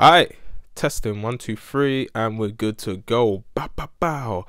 Alright, testing one, two, three, and we're good to go. Bow, bow, bow.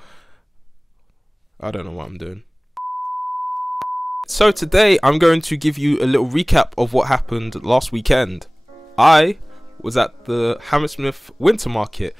I don't know what I'm doing. So today I'm going to give you a little recap of what happened last weekend. I was at the Hammersmith Winter Market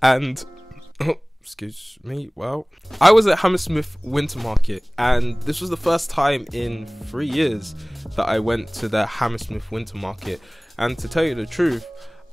and oh, excuse me, well, I was at Hammersmith Winter Market and this was the first time in 3 years that I went to the Hammersmith Winter Market and to tell you the truth,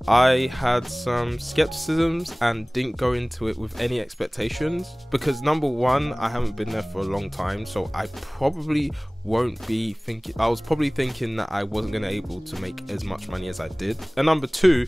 I had some skepticisms and didn't go into it with any expectations because number one, I haven't been there for a long time, so I probably won't be thinking. I was probably thinking that I wasn't gonna able to make as much money as I did, and number two,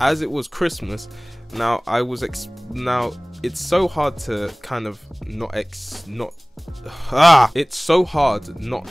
as it was Christmas, now I was ex- now it's so hard to kind of not ex not ah it's so hard not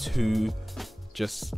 to just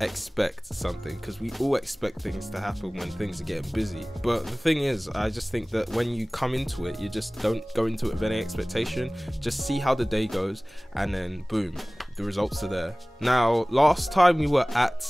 expect something because we all expect things to happen when things are getting busy. But the thing is i just think that when you come into it you just don't go into it with any expectation. Just see how the day goes and then boom the results are there. Now last time we were at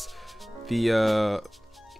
the uh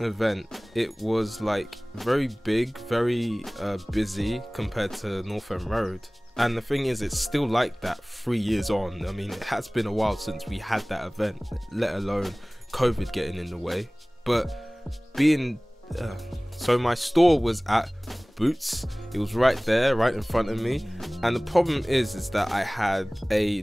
event it was like very big very uh, busy compared to north end road. And the thing is it's still like that three years on. I mean it has been a while since we had that event let alone COVID getting in the way. But being uh, so my store was at Boots. It was right there, right in front of me. And the problem is, is that I had a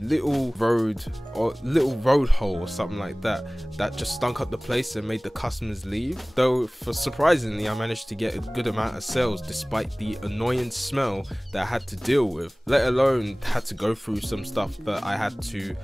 little road or little road hole or something like that that just stunk up the place and made the customers leave. Though, for surprisingly, I managed to get a good amount of sales despite the annoying smell that I had to deal with. Let alone had to go through some stuff that I had to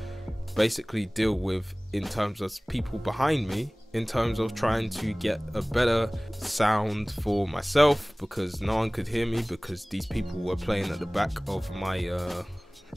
basically deal with in terms of people behind me in terms of trying to get a better sound for myself because no one could hear me because these people were playing at the back of my uh,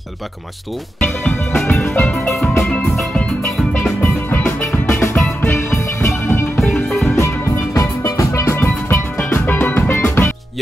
at the back of my stall.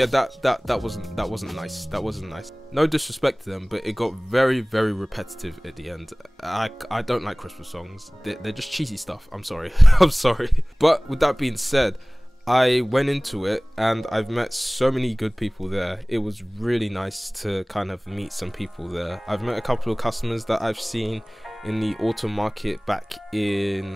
Yeah that that that wasn't that wasn't nice. That wasn't nice. No disrespect to them but it got very very repetitive at the end. I i don't like christmas songs. They're, they're just cheesy stuff. I'm sorry. I'm sorry. But with that being said I went into it and I've met so many good people there. It was really nice to kind of meet some people there. I've met a couple of customers that I've seen in the autumn market back in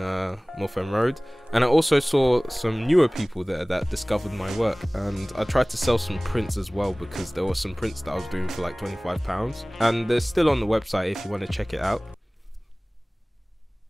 uh, Road. And I also saw some newer people there that discovered my work. And I tried to sell some prints as well because there were some prints that I was doing for like £25. And they're still on the website if you want to check it out.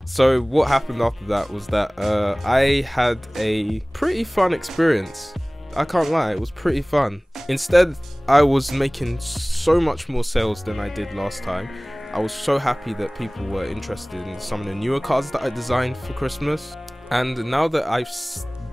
So what happened after that was that uh, I had a pretty fun experience. I can't lie, it was pretty fun. Instead, I was making so much more sales than I did last time. I was so happy that people were interested in some of the newer cards that I designed for Christmas. And now that I've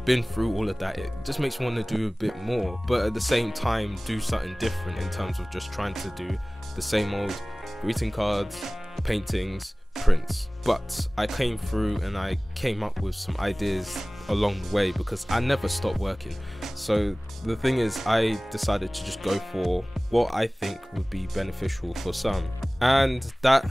been through all of that, it just makes me want to do a bit more, but at the same time, do something different in terms of just trying to do the same old greeting cards, paintings, prints. But I came through and I came up with some ideas along the way because I never stopped working. So the thing is, I decided to just go for what I think would be beneficial for some, and that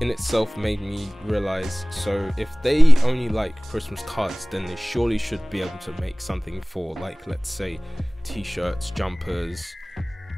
in itself made me realize so if they only like Christmas cards, then they surely should be able to make something for, like, let's say, t shirts, jumpers,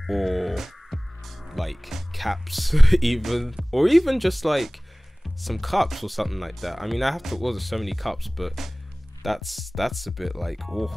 or like caps, even, or even just like some cups or something like that. I mean, I have to order so many cups, but that's that's a bit like oh.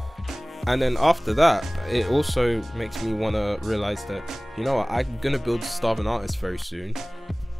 And then after that it also makes me want to realize that you know what, i'm gonna build starving artist very soon.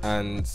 And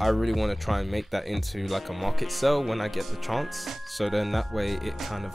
i really want to try and make that into like a market sell when i get the chance. So then that way it kind of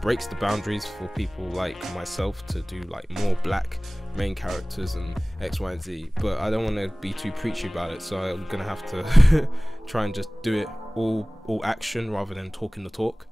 breaks the boundaries for people like myself to do like more black main characters and X, Y, and Z. But I don't want to be too preachy about it, so I'm gonna have to try and just do it all all action rather than talking the talk.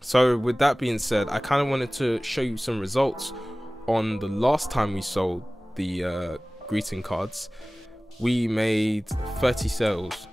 So with that being said, I kind of wanted to show you some results on the last time we sold the uh, greeting cards. We made 30 sales.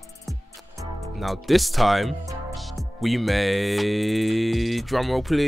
Now this time we made drumroll please.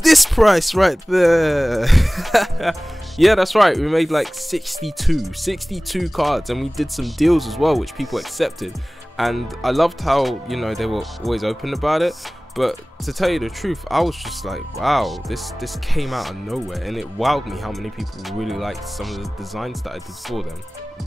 This price right there. Yeah that's right. We made like 62 62 cards and we did some deals as well which people accepted. And i loved how you know they were always open about it. But to tell you the truth, I was just like, wow, this this came out of nowhere, and it wowed me how many people really liked some of the designs that I did for them.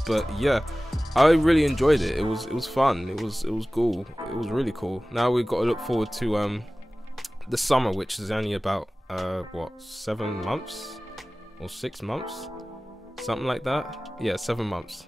But yeah, I really enjoyed it. It was it was fun. It was it was cool. It was really cool. Now we've got to look forward to um the summer, which is only about uh what seven months or six months, something like that. Yeah, seven months.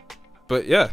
But yeah.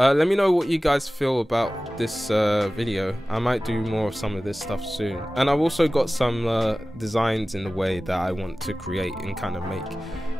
Uh, let me know what you guys feel about this uh, video. I might do more of some of this stuff soon. And I've also got some uh, designs in the way that I want to create and kind of make.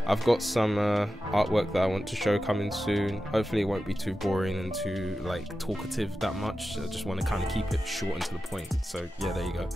I've got some uh, artwork that I want to show coming soon. Hopefully it won't be too boring and too like talkative that much. I just want to kind of keep it short and to the point. So yeah, there you go.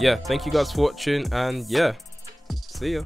Yeah, thank you guys for watching and yeah, see ya.